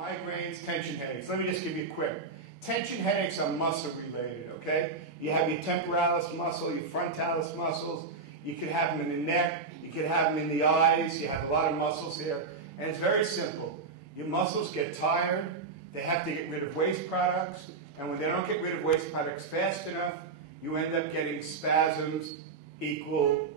migraines, tension headaches. Let me just give you a quick. Tension headaches are muscle related, okay? You have your temporalis muscle, your frontalis muscles. You could have them in the neck. You could have them in the eyes. You have a lot of muscles here. And it's very simple. Your muscles get tired. They have to get rid of waste products. And when they don't get rid of waste products fast enough, you end up getting spasms equal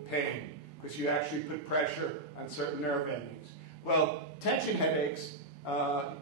pain because you actually put pressure on certain nerve endings. Well, tension headaches, uh,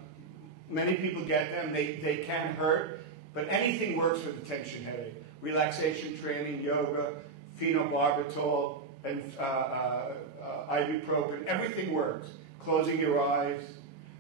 many people get them. They, they can hurt, but anything works for the tension headache. Relaxation training, yoga, phenobarbital, and uh, uh, uh, ibuprofen, everything works. Closing your eyes,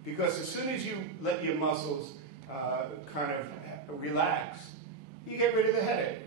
because as soon as you let your muscles uh, kind of relax, you get rid of the headache.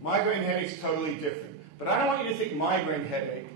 Migraine headache is totally different. But I don't want you to think migraine headache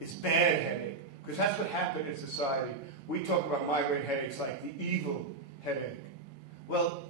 is bad headache, because that's what happened in society. We talk about migraine headaches like the evil headache. Well,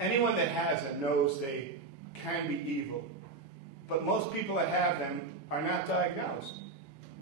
anyone that has it knows they can be evil. But most people that have them are not diagnosed.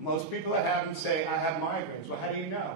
Most people that have them say, I have migraines. Well, how do you know?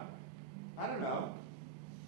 I don't know.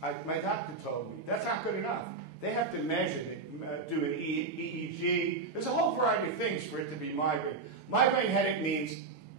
I, my doctor told me. That's not good enough. They have to measure it, uh, do an EEG. There's a whole variety of things for it to be migraine. Migraine headache means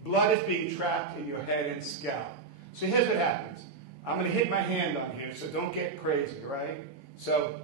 blood is being trapped in your head and scalp. So here's what happens. I'm going to hit my hand on here, so don't get crazy, right? So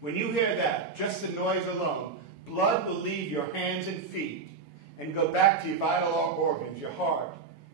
when you hear that, just the noise alone, blood will leave your hands and feet and go back to your vital organs, your heart,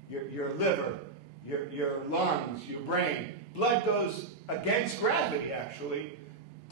your, your liver, your, your lungs, your brain. Blood goes against gravity, actually,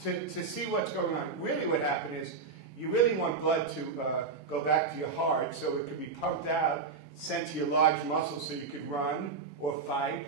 to, to see what's going on. Really what happened is you really want blood to uh, go back to your heart so it could be pumped out, sent to your large muscles so you could run or fight.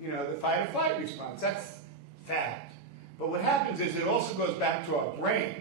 You know, the fight or flight response. That's fact. But what happens is it also goes back to our brain.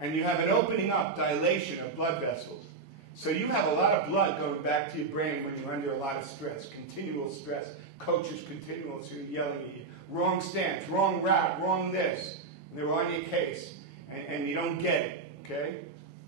And you have an opening up, dilation of blood vessels. So you have a lot of blood going back to your brain when you're under a lot of stress, continual stress. Coaches continuously yelling at you. Wrong stance, wrong route, wrong this. And they're on your case. And, and you don't get it, okay?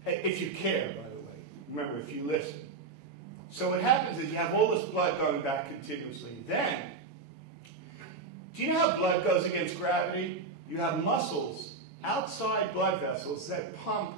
If you care, by the way. Remember, if you listen. So what happens is you have all this blood going back continuously. Then, do you know how blood goes against gravity? You have muscles, outside blood vessels that pump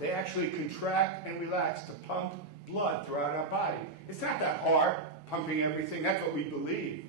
they actually contract and relax to pump blood throughout our body. It's not that hard, pumping everything. That's what we believe.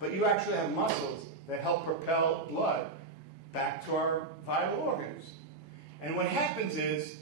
But you actually have muscles that help propel blood back to our vital organs. And what happens is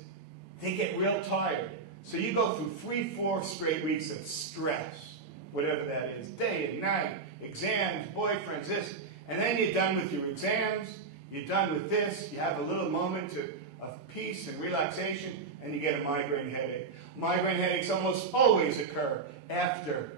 they get real tired. So you go through three, four straight weeks of stress, whatever that is, day and night, exams, boyfriends, this. And then you're done with your exams, you're done with this, you have a little moment to of peace and relaxation, and you get a migraine headache. Migraine headaches almost always occur after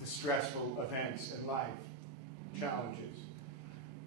the stressful events in life, challenges.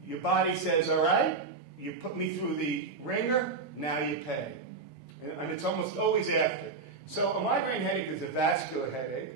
Your body says, all right, you put me through the ringer, now you pay. And it's almost always after. So a migraine headache is a vascular headache.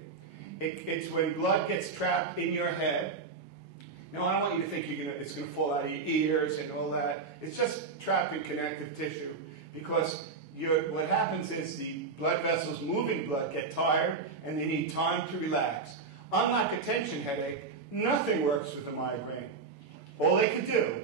It, it's when blood gets trapped in your head. Now, I don't want you to think gonna, it's going to fall out of your ears and all that. It's just trapped in connective tissue because what happens is the blood vessels moving blood get tired and they need time to relax. Unlike a tension headache, nothing works with a migraine. All they can do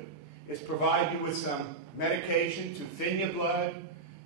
is provide you with some medication to thin your blood.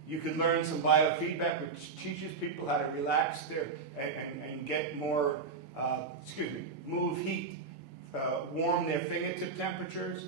You can learn some biofeedback, which teaches people how to relax their and, and, and get more, uh, excuse me, move heat, uh, warm their fingertip temperatures.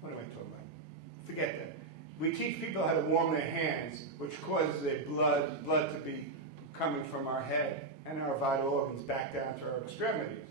What am I talking about? Forget that. We teach people how to warm their hands, which causes their blood, blood to be coming from our head and our vital organs back down to our extremities.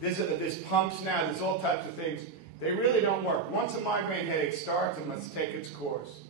There's, there's pumps now, there's all types of things. They really don't work. Once a migraine headache starts, it must take its course.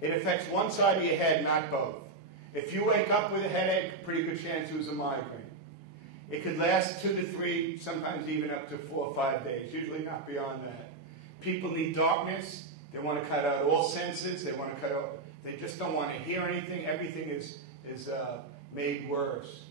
It affects one side of your head, not both. If you wake up with a headache, pretty good chance it was a migraine. It could last two to three, sometimes even up to four or five days, usually not beyond that. People need darkness. They want to cut out all senses. They want to cut out, they just don't want to hear anything. Everything is, is uh, made worse.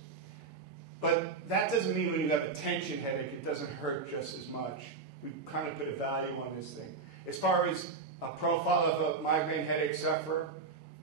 But that doesn't mean when you have a tension headache, it doesn't hurt just as much. We kind of put a value on this thing. As far as a profile of a migraine headache sufferer,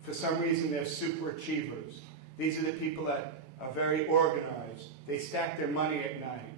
for some reason they're super achievers. These are the people that are very organized. They stack their money at night.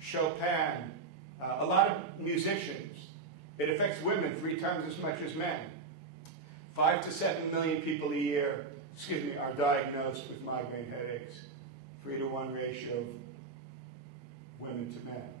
Chopin, Uh, a lot of musicians, it affects women three times as much as men. Five to seven million people a year, excuse me, are diagnosed with migraine headaches. Three to one ratio of women to men.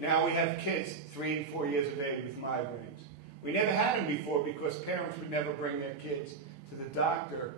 Now we have kids three and four years of age with migraines. We never had them before because parents would never bring their kids to the doctor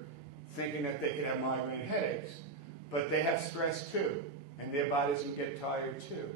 thinking that they could have migraine headaches. But they have stress too, and their bodies can get tired too.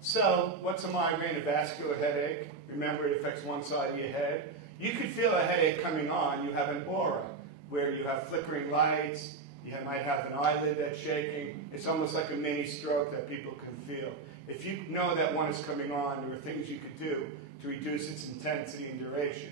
So, what's a migraine? A vascular headache. Remember, it affects one side of your head. You could feel a headache coming on. You have an aura where you have flickering lights. You might have an eyelid that's shaking. It's almost like a mini stroke that people can feel. If you know that one is coming on, there are things you could do to reduce its intensity and duration.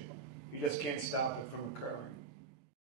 You just can't stop it from occurring.